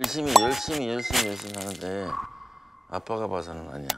열심히 열심히 열심히 열심히 하는데 아빠가 봐서는 아니야.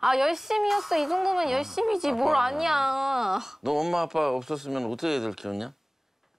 아 열심히였어 이 정도면 열심히지 뭘 아니야. 너 엄마 아빠 없었으면 어떻게 애들 키웠냐?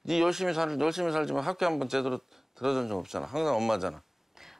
네 열심히 살 열심히 살지만 학교 한 번 제대로 들어준 적 없잖아. 항상 엄마잖아.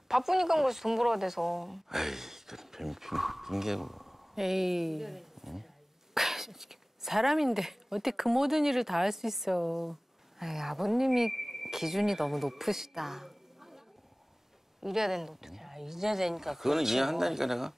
바쁘니까 그렇지 돈 벌어야 돼서. 에이, 그 핑- 핑계고. 에이. 사람인데 어떻게 그 모든 일을 다 할 수 있어. 아이, 아버님이 기준이 너무 높으시다. 이래야 되는데 어떡해. 야, 이래야 되니까. 그거는. 이해한다니까 내가.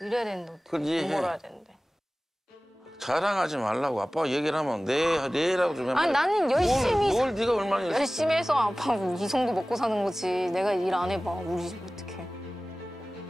이래야 되는데 어떡해. 그건 돈 이해해. 되는데. 자랑하지 말라고 아빠가 얘기를 하면 네 네라고 좀 해봐. 아니 나는 열심히 뭘, 뭘 네가 얼마나 열심히 열심히 해서 아빠 이 정도 먹고 사는 거지. 내가 일 안 해봐. 우리 집 어떡해.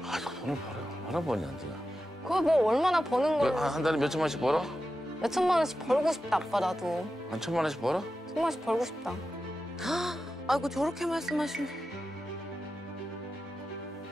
아이고 돈을 벌어 얼마나 버냐 네가. 그거 뭐 얼마나 버는 몇- 걸로 한, 한 달에 몇 천만씩 벌어? 몇 천만 원씩 벌고 싶다 아빠 나도. 한 천만 원씩 벌어? 천만 원씩 벌고 싶다. 아이고 저렇게 말씀하시면.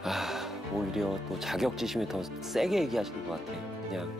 아, 오히려 또 자격지심이 더 세게 얘기하시는 것 같아. 그냥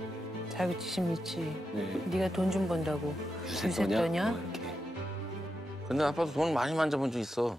자격지심 있지. 네, 네가 돈 좀 번다고. 유세 떠냐? 유세떠냐? 뭐 이렇게. 근데 아빠도 돈을 많이 만져본 적 있어.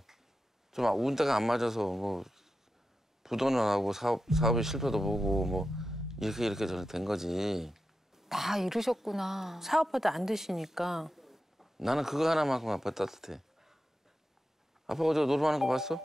좀 운때가 안 맞아서 뭐 부도는 하고 사업 사업의 실패도 보고 뭐 이렇게 이렇게 저렇게 된 거지. 다 이루셨구나. 사업하다 안 되시니까. 나는 그거 하나만큼 아빠 따뜻해. 아빠 어제 놀러 가는 거 봤어?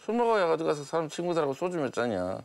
술 먹어야 어디 가서 사람 친구들하고 소주 몇 잔이야.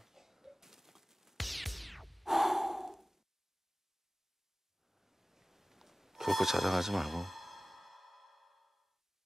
그렇게 자랑하지 말고.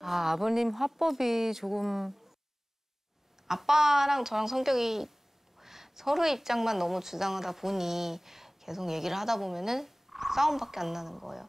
아, 아버님 화법이 조금 아빠랑 저랑 성격이 서로의 입장만 너무 주장하다 보니 계속 얘기를 하다 보면은 싸움밖에 안 나는 거예요.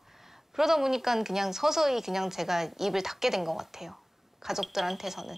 그러다 보니까 그냥 서서히 그냥 제가 입을 닫게 된 것 같아요. 가족들한테서는.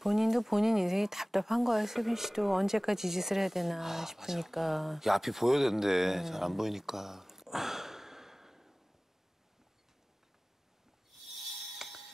본인도 본인 인생이 답답한 거야, 수빈 씨도. 언제까지 이 짓을 해야 되나 싶으니까. 이 앞이 보여야 되는데 잘 안 보이니까.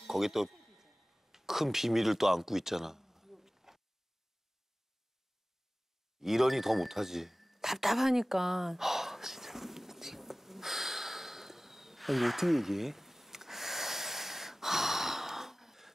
거기 또 큰 비밀을 또 안고 있잖아. 이러니 더 못하지. 답답하니까. 아, 이거 어떻게 얘기해?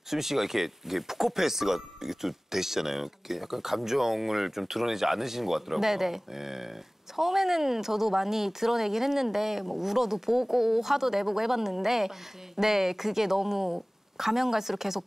수민 씨가 이렇게, 이게 포커페이스가 이게 또 되시잖아요. 이렇게 약간 감정을 좀 드러내지 않으시는 것 같더라고요. 네네. 예. 처음에는 저도 많이 드러내긴 했는데 뭐 울어도 보고 화도 내보고 해봤는데 네 그게 너무 가면 갈수록 계속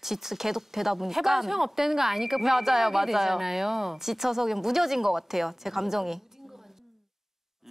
지치 계속 되다 보니까 해봐 소용 없다는 거 아니까 맞아요, 맞아요. 되잖아요. 지쳐서 그냥 무뎌진 것 같아요 제 감정이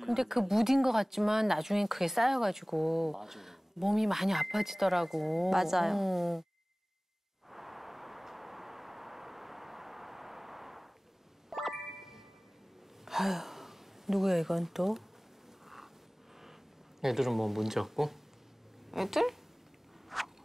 근데 그 무딘 것 같지만 나중엔 그게 쌓여가지고 몸이 많이 아파지더라고. 맞아요. 어. 아휴, 누구야 이건 또? 애들은 뭐 문제 없고? 애들?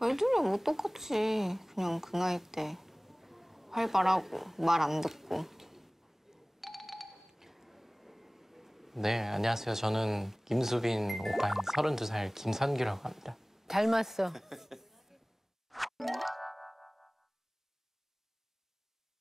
애들이 뭐 똑같지 그냥 그 나이 때 활발하고 말 안 듣고 네, 안녕하세요. 저는 김수빈 오빠인 32살 김선규라고 합니다. 닮았어.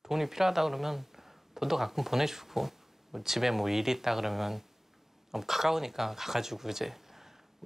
돈이 필요하다 그러면 돈도 가끔 보내주고 뭐 집에 뭐 일이 있다 그러면 너무 가까우니까 가가지고 이제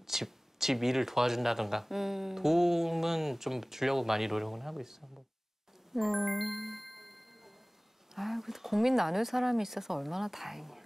집, 집 일을 도와준다든가 도움은 좀 주려고 많이 노력은 하고 있어요. 뭐. 음. 아유, 그래도 고민 나눌 사람이 있어서 얼마나 다행이야.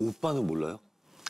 오빠는 몰라요?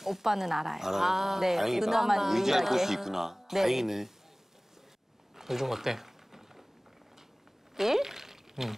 오빠는 알아요 알아요. 아, 네, 다행이다. 그나마 의지할. 곳이 있구나. 네. 다행이네. 요즘 어때? 일? 응.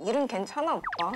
일은 괜찮아 오빠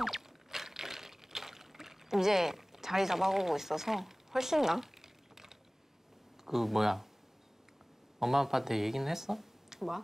이제 자리 잡아가고 있어서 훨씬 나 그 뭐야 엄마 아빠한테 얘기는 했어? 뭐야?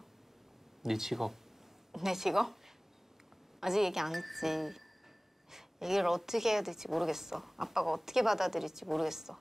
네 직업 내 직업? 아직 얘기 안 했지. 얘기를 어떻게 해야 될지 모르겠어. 아빠가 어떻게 받아들일지 모르겠어.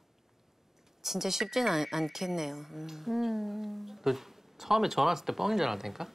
진짜 쉽진 않, 않겠네요. 음. 너 처음에 전화 왔을 때 뻥인 줄 알았다니까?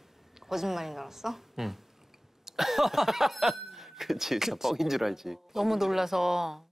거짓말인 줄 알았어? 응 그치, 다 뻥인 줄 알지. 너무 놀라서.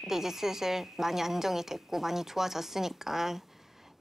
근데 이제 슬슬 많이 안정이 됐고 많이 좋아졌으니까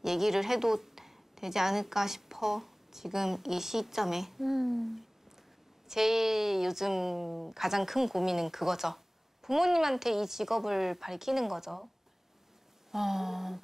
얘기를 해도 되지 않을까 싶어. 지금 이 시점에. 제일 요즘 가장 큰 고민은 그거죠. 부모님한테 이 직업을 밝히는 거죠. 아,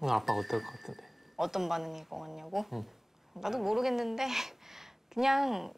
오늘 아빠 어떨 것 같은데? 어떤 반응일 것 같냐고? 응. 나도 모르겠는데 그냥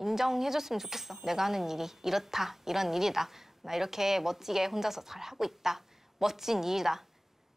인정해줬으면 좋겠어. 내가 하는 일이 이렇다, 이런 일이다. 나 이렇게 멋지게 혼자서 잘 하고 있다. 멋진 일이다.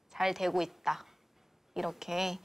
잘 되고 있다. 이렇게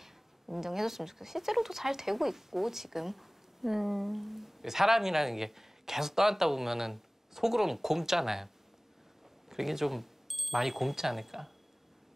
인정해줬으면 좋겠어. 실제로도 잘 되고 있고 지금. 사람이라는 게 계속 떠났다 보면은 속으로는 곰잖아요. 그게 좀 많이 곰지 않을까?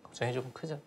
걱정이 좀 크죠.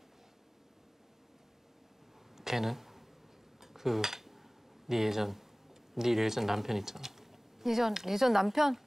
걔는 그네 예전 네 예전 남편 있잖아. 예전 예전 남편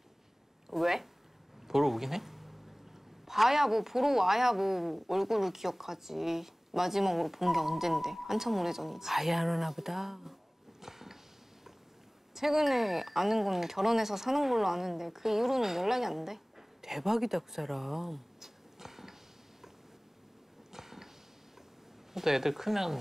왜? 보러 오긴 해? 봐야 뭐 보러 와야 뭐 얼굴을 기억하지. 마지막으로 본 게 언젠데 한참 오래전이지. 아예 안 오나 보다. 최근에 아는 건 결혼해서 사는 걸로 아는데 그 이후로는 연락이 안 돼. 대박이다 그 사람. 또 애들 크면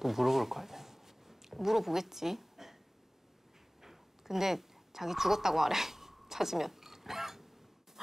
또 물어볼 거 아니야. 물어보겠지. 근데 자기 죽었다고 하래. 찾으면.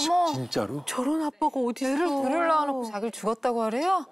어머 진짜로? 저런 아빠가 어디 있어? 애를 둘을 낳아놓고 자기를 죽었다고 하래요?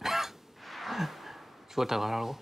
죽었다고 하라고?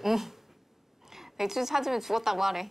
백주 찾으면 죽었다고 하래.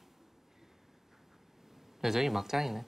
여전히 막장이네.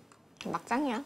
막장이야.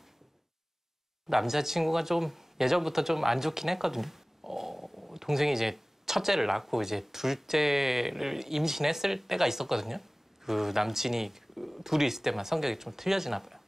남자친구가 좀 예전부터 좀 안 좋긴 했거든요. 어, 동생이 이제 첫째를 낳고 이제 둘째를 임신했을 때가 있었거든요. 그 남친이 그 둘이 있을 때만 성격이 좀 틀려지나 봐요.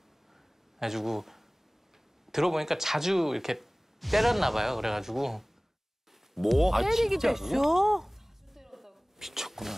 그래가지고 들어보니까 자주 이렇게 때렸나 봐요. 그래가지고 뭐? 아, 때리기도 진짜로? 했어? 미쳤구나.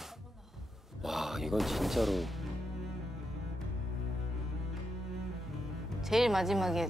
와, 이건 진짜로. 제일 마지막에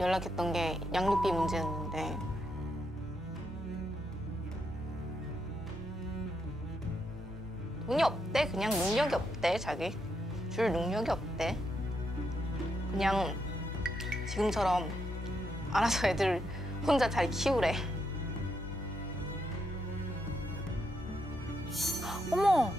연락했던 게 양육비 문제였는데 돈이 없대. 그냥 능력이 없대. 자기 줄 능력이 없대. 그냥 지금처럼 알아서 애들 혼자 잘 키우래. 어머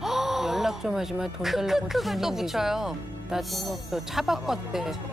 연락 좀 하지만 돈 달라고 그걸 또 징징대지. 붙여요. 나돈 없어. 차 바꿨대.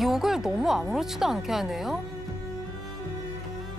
욕을 너무 아무렇지도 않게 하네요.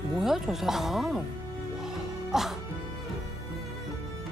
뭐야 저 사람?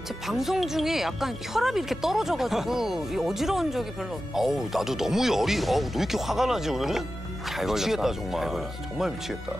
제 방송 중에 약간 혈압이 이렇게 떨어져가지고 이 어지러운 적이 별로 없 아우 나도 너무 열이. 어우 너 이렇게 화가 나지 오늘은? 잘 걸렸다. 미치겠다 정말. 잘 걸렸어. 정말 미치겠다.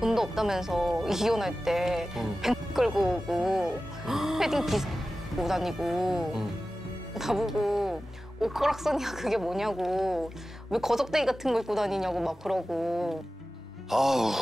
돈도 없다면서 이혼할 때 음, 벤 끌고 오고 패딩 비싸 입고 다니고 음. 나보고 옷가락선이야 그게 뭐냐고 왜 거적대기 같은 거 입고 다니냐고 막 그러고 아우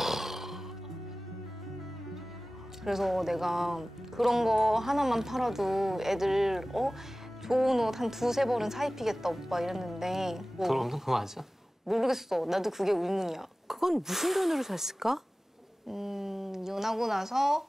그래서 내가 그런 거 하나만 팔아도 애들 어 좋은 옷 한 두세 벌은 사 입히겠다 오빠 이랬는데 뭐 돈 없는 거 맞아? 모르겠어 나도 그게 의문이야 그건 무슨 돈으로 샀을까? 음, 이혼하고 나서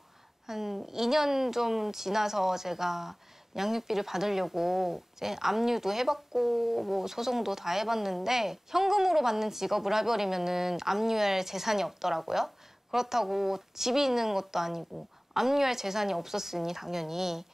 한 2년 좀 지나서 제가 양육비를 받으려고 이제 압류도 해봤고 뭐 소송도 다 해봤는데 현금으로 받는 직업을 해버리면은 압류할 재산이 없더라고요. 그렇다고 집이 있는 것도 아니고 압류할 재산이 없었으니 당연히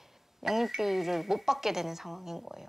양육비를 못 받게 되는 상황인 거예요.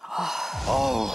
아우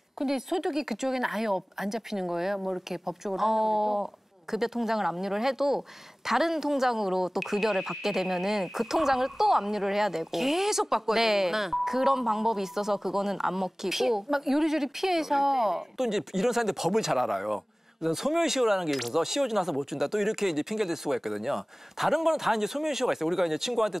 근데 소득이 그쪽에는 아예 없- 안 잡히는 거예요? 뭐 이렇게 법적으로 하려고 어, 급여 통장을 압류를 해도 다른 통장으로 또 급여를 받게 되면은 그 통장을 또 압류를 해야 되고 계속 바꿔야 네 되는구나. 그런 방법이 있어서 그거는 안 먹히고 막 요리조리 피해서 또 이제 이런 사람들 법을 잘 알아요. 그래서 소멸시효라는 게 있어서 씌워주 나서 못 준다. 또 이렇게 이제 핑계를 댈 수가 있거든요. 다른 거는 다 이제 소멸시효가 있어요. 우리가 이제 친구한테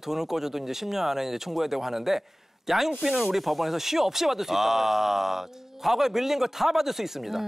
돈을 꿔줘도 이제 10년 안에 이제 청구해야 되고 하는데 양육비는 우리 법원에서 시효 없이 받을 수 있다고 해요. 아 과거에 밀린 걸 다 받을 수 있습니다.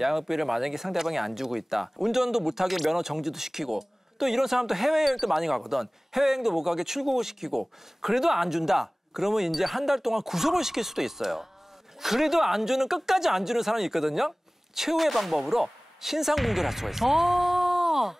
양육비를 만약에 상대방이 안 주고 있다. 운전도 못하게 면허 정지도 시키고 또 이런 사람도 해외여행도 많이 가거든. 해외여행도 못 가게 출국을 시키고 그래도 안 준다. 그러면 이제 한 달 동안 구속을 시킬 수도 있어요. 그래도 안 주는 끝까지 안 주는 사람이 있거든요. 최후의 방법으로 신상 공개를 할 수가 있어요. 아,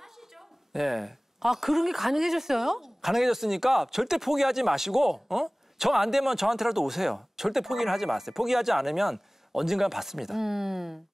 네. 아 그런 게 가능해졌어요? 가능해졌으니까 절대 포기하지 마시고 어? 정안 되면 저한테라도 오세요. 절대 포기를 하지 마세요. 포기하지 않으면 언젠간 받습니다. 음.